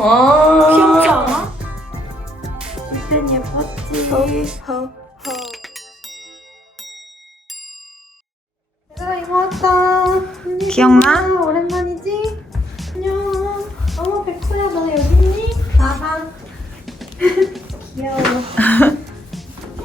와. 귀엽지 않아? 이땐 예뻤지. 얘들아 이모 왔다. 언니 기억나? 진짜 오랜만이지? 안녕. 어머 백호야 너 여기 있니? 나가. 귀여워.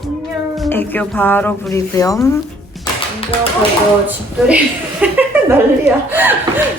안녕. 애교 바로 부리고요. 민주가 그래도 집들이 난리야.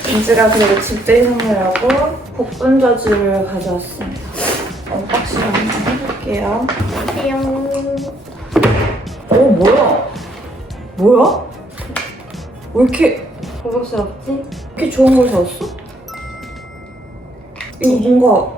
민주가 그래도 집들이 선물하고 복분 저주를 가져왔습니다. 언박싱 한번 해볼게요. 뿅. 오 뭐야? 뭐야? 왜 이렇게 고급스럽지? 이렇게 좋은 걸 사왔어? 이거 뭔가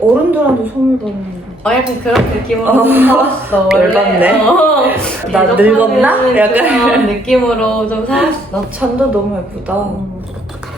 어른들한테 선물 받는 거. 어, 약간 그런 느낌으로 어. 좀 사왔어. 열받네. 어. 나 늙었나? 약간. 그런 느낌으로 좀 사왔어. 나 잔도 너무 예쁘다.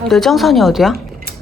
내장산이 어디야?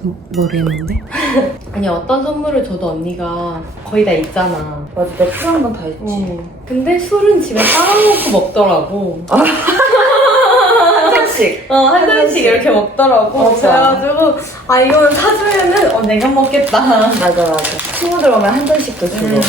모르겠는데? 아니 어떤 선물을 줘도 언니가 거의 다 있잖아. 맞아, 내 필요한 건 다 있지. 응. 근데 술은 집에 따라놓고 먹더라고. 한 잔씩. 어, 한한 잔씩 잔씩. 이렇게 먹더라고. 맞아. 그래가지고, 아, 이거는 사주면은, 어, 내가 먹겠다. 맞아, 맞아. 친구들 오면 한 잔씩도 주고. 음.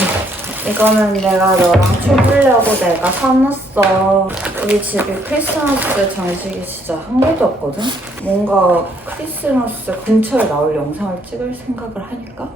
이거는 내가 너랑 춤추려고 내가 사놨어. 우리 집이 크리스마스 장식이 진짜 한 개도 없거든? 뭔가 크리스마스 근처에 나올 영상을 찍을 생각을 하니까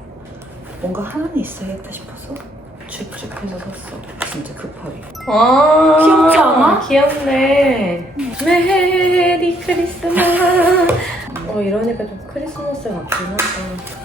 뭔가 하나는 있어야겠다 싶어서 줍줍해서 샀어. 진짜 급하게. 와. 귀엽지 않아? 귀엽네. 메리 크리스마스. 어, 이러니까 좀 크리스마스 같긴 하다.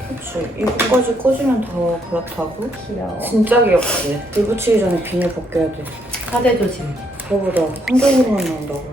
그치. 이거까지 꽂으면 더 그렇다고? 귀여워. 진짜 귀엽지? 물 붙이기 전에 비닐 벗겨야 돼. 사대 조심. 저보다 한쪽으로만 나온다고.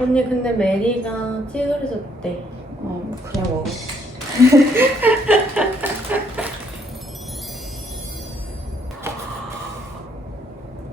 언니, 근데 메리가 찌그러졌대. 어, 그냥 먹어.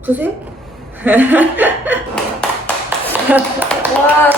보세요? 와.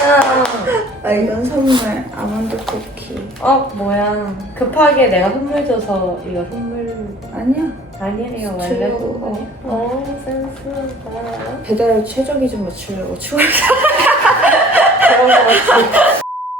아, 이건 선물. 아몬드 쿠키. 어, 뭐야. 급하게 내가 선물 줘서 이거 선물. 아니야. 아니에요, 주려고. 선물. 어, 센스하다. 배달 최저 기준 맞추려고 추월.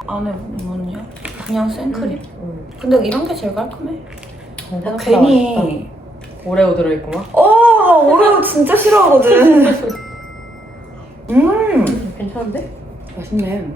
안에 뭐냐? 그냥 생크림? 응. 근데 이런 게 제일 깔끔해. 아, 생각보다 괜히. 오레오 들어있구만. 어, 나 오레오 진짜 싫어하거든. 음, 괜찮은데? 맛있네.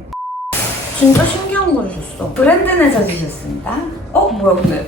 진짜 신기한 걸 줬어. 브랜드는 사주셨습니다. 어, 뭐야, 근데.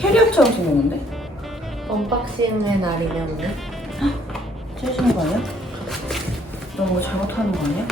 캐리어처럼 생겼는데? 언박싱의 날이네, 오늘. 찢어지는 거 아니야? 너무 뭐 잘못하는 거 아니야?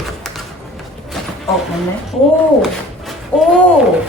어, 맞네. 오! 오!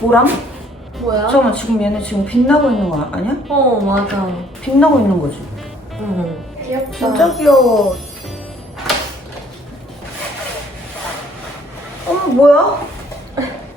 보람? 뭐야? 잠깐만, 지금 얘네 지금 빛나고 있는 거 아니야? 어, 맞아. 빛나고 있는 거지. 응. 귀엽다. 진짜 귀여워. 뭐야?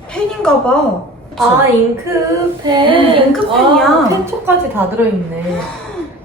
펜인가 봐. 아, 잉크펜. 음, 잉크펜이야. 아, 펜초까지 다 들어있네.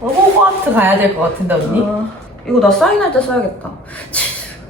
어, 호그와트 가야 될 것 같은데, 언니? 어, 이거 나 사인할 때 써야겠다.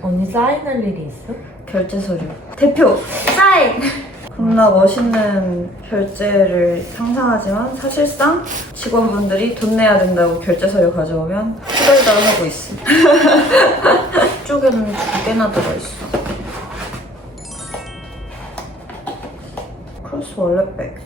언니 사인할 일이 있어? 결제 서류. 대표, 사인! 겁나 멋있는 결제를 상상하지만 사실상 직원분들이 돈 내야 된다고 결제 서류 가져오면 후덜덜 하고 있어. 이쪽에는 두 개나 들어있어. 원래백.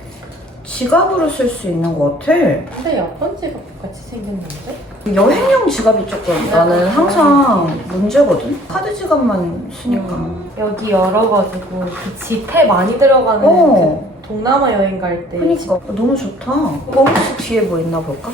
지갑으로 쓸 수 있는 것 같아. 근데 여권 지갑 같이 생겼는데? 여행용 지갑이 조금 나는 항상 문제거든? 카드 지갑만 쓰니까. 음, 여기 열어가지고 그 지폐 많이 들어가는 어. 그 동남아 여행 갈 때. 그니까 너무 좋다. 뭐 혹시 뒤에 뭐 있나 볼까?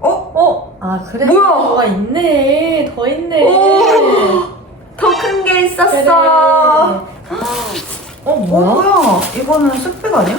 어? 어? 아 그래? 뭐야? 뭐가 있네. 더 있네. 더 큰게 그래. 있었어. 어 어 뭐야? 뭐야? 이거는 쓱백 아니야?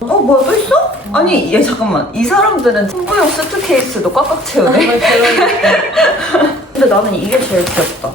어 뭐야 또 있어? 아니 얘 잠깐만 이 사람들은 홍보용 수트케이스도 꽉꽉 아, 채우네. 그러니까. 근데 나는 이게 제일 귀엽다.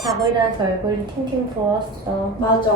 자고 일어나서 얼굴이 팅팅 부었어. 맞아.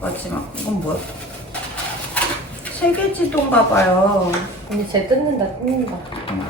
마지막 이건 뭐야? 세계지도인가 봐요. 언니 쟤 뜯는다 뜯는다.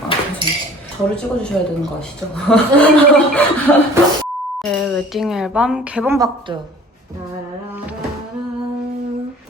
아, 죄송. 저를 찍어주셔야 되는 거 아시죠? 제 웨딩 앨범 개봉박두.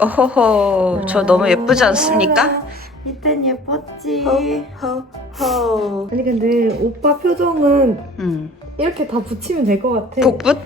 오호호, 저 너무 예쁘지 않습니까? 이땐 예뻤지. 호호호. 아니 근데 오빠 표정은 음. 이렇게 다 붙이면 될 것 같아. 복붙?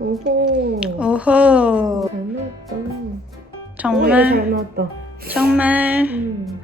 오호. 오호. 오, 얘 정말, 잘 나왔다. 정말. 음.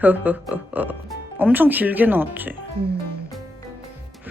엄청 길게 나왔지. 음.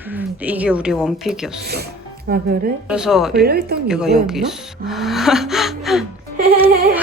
음. 이게 우리 원픽이었어 아 그래? 그래서 걸려있던 게 얘가 이거였나? 여기 있어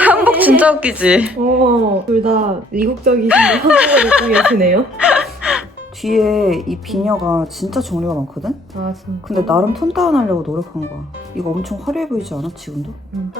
한복 진짜 웃기지 어, 둘 다 미국적이신데 한국어를 입고 계시네요. 뒤에 이 비녀가 진짜 종류가 많거든? 아, 진짜. 근데 나름 톤 다운하려고 노력한 거야. 이거 엄청 화려해 보이지 않아, 지금도? 응.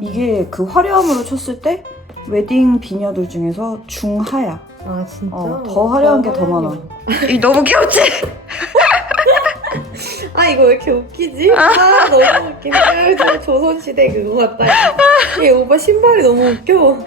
이게 그 화려함으로 쳤을 때 웨딩 비녀들 중에서 중하야. 아, 진짜? 어, 더 화려한 게 더 많아. 이 너무 귀엽지? 아, 이거 왜 이렇게 웃기지? 아, 너무 웃긴데. 저 조선시대 그거 같다. 이 오빠 신발이 너무 웃겨.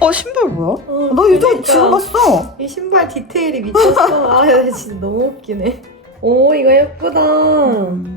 어 신발 뭐야? 어, 나 그러니까. 지금 봤어. 이 신발 디테일이 미쳤어. 아, 야, 진짜 너무 웃기네. 오, 이거 예쁘다.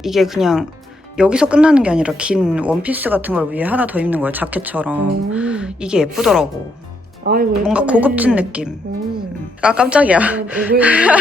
이게 그냥 여기서 끝나는 게 아니라 긴 원피스 같은 걸 위에 하나 더 입는 거야 자켓처럼 음. 이게 예쁘더라고 아, 이거 예쁘네. 뭔가 고급진 느낌 음. 아 깜짝이야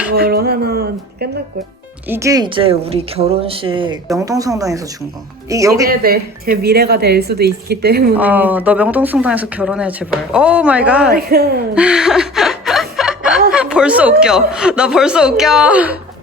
오글거로 하나 끝났고요. 이게 이제 우리 결혼식 명동성당에서 준 거. 이 여기 기대돼. 제 미래가 될 수도 있기 때문에. 어, 너 명동성당에서 결혼해 제발. 오 마이 갓. 벌써 웃겨. 나 벌써 웃겨.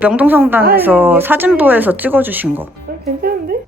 명동성당에서 아이, 사진부에서 찍어주신 거. 아, 괜찮은데?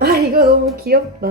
아 이거 너무 귀엽다.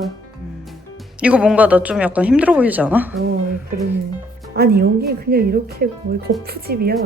이거 뭔가 나 좀 약간 힘들어 보이지 않아? 어 그러네. 아니 여기 그냥 이렇게 거의 거푸집이야.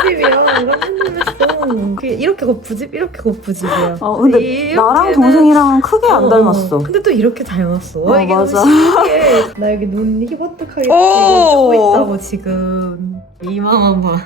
거푸집이야. 깜짝 놀랐어. 그게 이렇게 거푸집, 이렇게 거푸집이야. 어, 근데 이렇게는- 나랑 동생이랑은 크게 안 어, 닮았어. 근데 또 이렇게 닮았어. 어, 이게 맞아. 너무 신기해. 나 여기 눈 희번뜩하게! 뜨고 있다고 지금. 이마만 봐.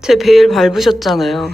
제 베일 밟으셨잖아요.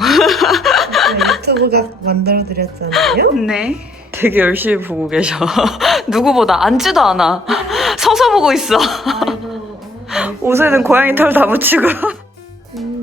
유튜브가 만들어드렸잖아요. 네. 되게 열심히 보고 계셔. 누구보다 앉지도 않아. 서서 보고 있어. 아이고, 어, 옷에는 고양이 털 다 묻히고.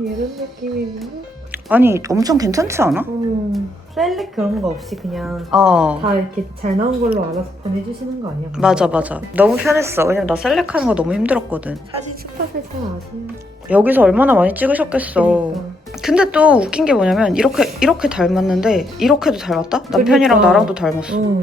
음, 이런 느낌이구나. 아니, 엄청 괜찮지 않아? 음, 셀렉 그런 거 없이 그냥 어. 다 이렇게 잘 나온 걸로 알아서 보내주시는 거 아니야? 맞아, 맞아. 너무 편했어. 왜냐면 나 셀렉하는 거 너무 힘들었거든. 사진 스팟을 잘 아시는 여기서 얼마나 많이 찍으셨겠어. 그러니까. 근데 또 웃긴 게 뭐냐면 이렇게 이렇게 닮았는데 이렇게도 닮았다? 남편이랑 그러니까. 나랑도 닮았어. 어.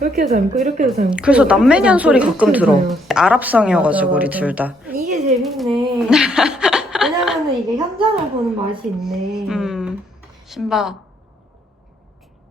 이렇게도 닮고 이렇게도 닮고 그래서 남매년 닮고, 소리 가끔 들어. 닮았어. 아랍상이어가지고 맞아, 우리 맞아. 둘 다. 이게 재밌네. 왜냐면은 이게 현장을 보는 맛이 있네. 음. 신바.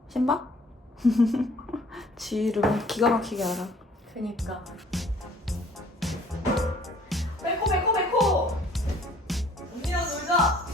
신바? 지 이름 기가 막히게 알아. 그니까. 메코 메코 메코. 언니랑 놀자.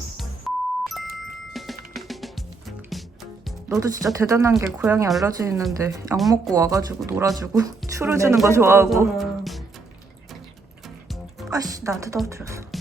너도 진짜 대단한 게 고양이 알러지 있는데 약 먹고 와가지고 놀아주고 추루 주는 거 좋아하고. 아씨 나한테 떨어뜨렸어.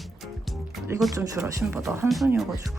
이것 좀 주라 신바 나한 손이어가지고.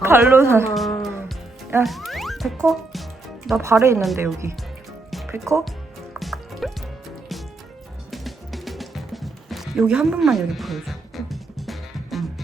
발로 사. 야, 백호? 나 발에 있는데 여기. 백호? 여기 한 번만 여기 보여줘. 응.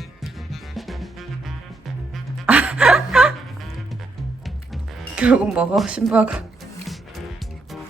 결국 먹어 신바가.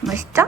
맛있죠?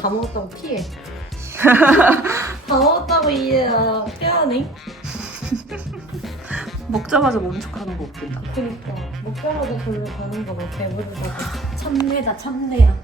다 먹었다고 피해. 다 먹었다고 이해야. 피하네. 먹자마자 척하는 거 웃긴다. 그니까. 먹자마자 별로 가는 거 봐. 배부르다고. 참내다, 참내야.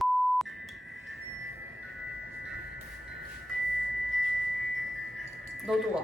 너도 와.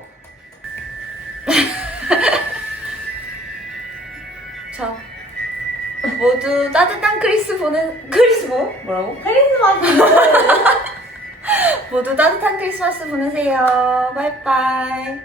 자, 모두 따뜻한 크리스 보는 크리스 뭐? 뭐라고? 크리스마스. 모두 따뜻한 크리스마스 보내세요. 바이바이.